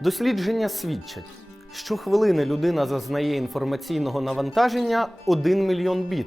Дослідження свідчать, що хвилини людина зазнає інформаційного навантаження 1 мільйон біт,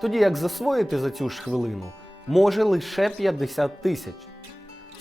тоді як засвоїти за цю ж хвилину може лише 50 тисяч.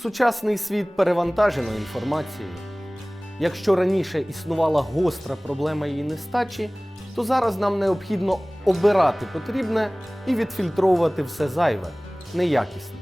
Сучасний світ перевантажено інформацією. Якщо раніше існувала гостра проблема її нестачі, то зараз нам необхідно обирати потрібне і відфільтровувати все зайве, неякісне.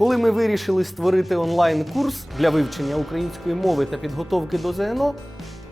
Коли ми вирішили створити онлайн-курс для вивчення української мови та підготовки до ЗНО,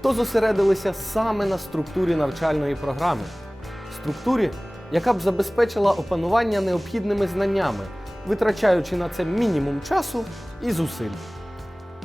то зосередилися саме на структурі навчальної програми, структурі, яка б забезпечила опанування необхідними знаннями, витрачаючи на це мінімум часу і зусиль.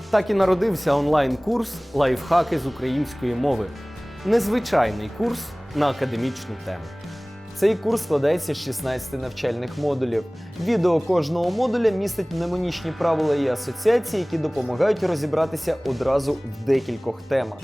Так і народився онлайн-курс Лайфхаки з української мови. Незвичайний курс на академічну тему. Цей курс складається з 16 навчальних модулів. Відео кожного модуля містить мнемонічні правила і асоціації, які допомагають розібратися одразу в декількох темах.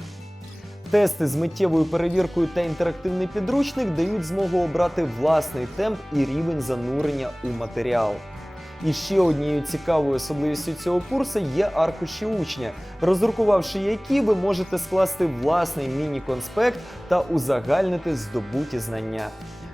Тести з миттєвою перевіркою та інтерактивний підручник дають змогу обрати власний темп і рівень занурення у матеріал. І ще однією цікавою особливістю цього курсу є аркуші учня, роздрукувавши які ви можете скласти власний міні-конспект та узагальнити здобуті знання.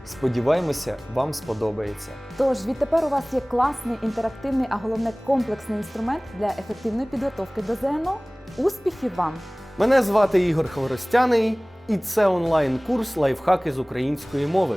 Сподіваємося, вам сподобається. Тож відтепер у вас є класний інтерактивний, а головне комплексний інструмент для ефективної підготовки до ЗНО. Успіхів вам! Мене звати Ігор Хворостяний, і це онлайн-курс Лайфхаки з української мови.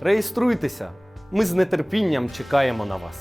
Реєструйтеся! Ми з нетерпінням чекаємо на вас.